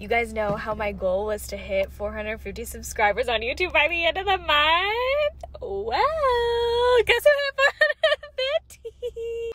You guys know how my goal was to hit 450 subscribers on YouTube by the end of the month? Well, guess who hit 450?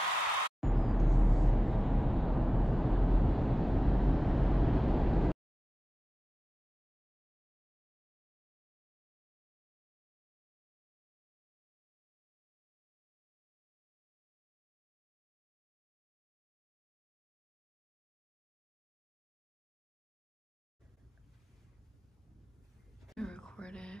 record it.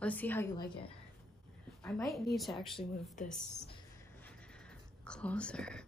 Let's see how you like it. I might need to actually move this closer.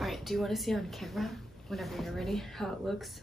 All right, do you want to see on camera whenever you're ready how it looks?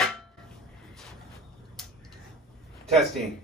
Oh, Testing.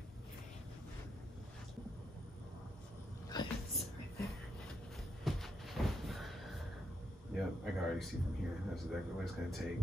Okay, it's right there. Yep, I can already see from here. That's exactly what it's gonna take.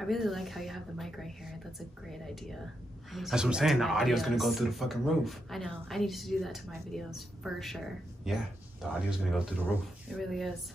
I really like how you have the mic right here. That's a great idea. I need to That's what I'm that saying. The my audio's gonna go through the fucking roof. I know. I need to do that to my videos for sure. Yeah, the audio's gonna go through the roof. It really is.